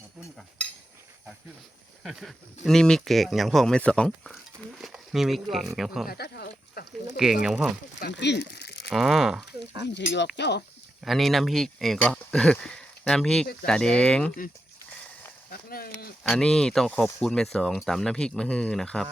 มาปุ้นก่อนถ่ายชื่อนี่มีเก่งอย่างพ่องไม่สอง นี่มีเก่งอย่างพ่องเก่งอย่างพ่องกินอ๋อกินสยอกจ้ออันนี้น้ำพริกเองก็ น้ำพริกตาแดงปักหนึ่งอันนี้ต้องขอบคุณแม่สองตำน้ำพริกมะฮือนะครับ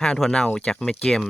ห้าถั่วเน่าจากแม่เจม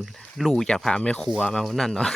ลู่จากผาแม่ครัวมาวันนั่นเนาะ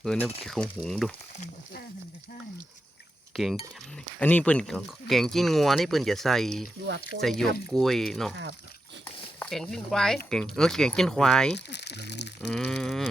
เออน้ำพริกของหุงดู เก่งอันนี้เปิ้นเก่งจิ้นงัวนี่เปิ้นจะใส่ใส่หยวกกล้วยเนาะแกงกินควายเก่งเออเก่งจิ้นควายอืม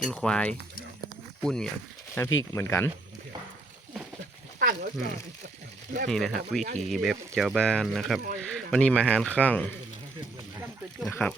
จิ้นควายปุ้นอย่างน้ำพริกเหมือนกัน ตั้งไว้อืก่อมนนี่นะครับ วิธีแบบเจ้าบ้านนะครับ วันนี้มาหารข้างนะครับ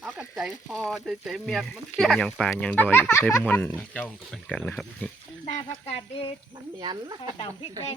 เอากระใจพอใจใจเมียกมันกินอย่างปลาอย่างดอยอยู่ได้มวนเจ้ากันนะครับนี่ห น้าผักกาดดีมันเหนียนให้ตำพริกแดง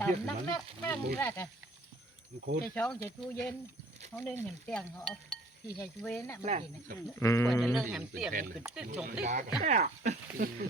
ตำน้ำเนื้อแม่งแรกอะใส่ช้อนใส่ตู้เย็นเขาเล่นเห็นเตียงเขาเอาที่ใส่ตู้เย็นน่ะมากินน่ะอืมควรจะเลิกแหมเตี้ยมันขึ้นติดชงติด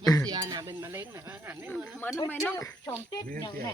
ยังเสียน่ะเป็นมะเร็งน่ะอาหารไม่เหมือนเหมือนทำไมเนาะชมติดอย่างนี้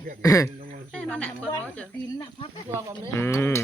ใช่นั่นแหละเพื่อนเขาจะกินน่ะพักตัวแบบนี้อืม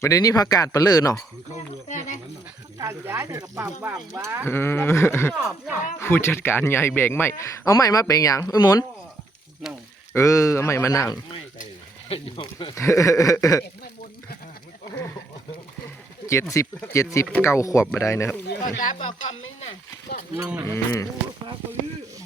ประเด็นนี้ผักกาดปลาเลือเนาะการย้ายเนี่ยกับปั๊มบ้ามบ้าอืมชอบชอบผู้จัดการใหญ่แบ่งไม่เอาไม่มาเป็นอย่างไอ้ยหมุนนั่งเออเอาไม่มานั่งไม่ใช่เด็กไม่บุญเจ็ดสิบเจ็ดสิบเก้าขวบมาได้นะครับตอนแรกบอกก่อนไม่น่ะอืม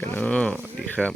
กันเนาะดีครับ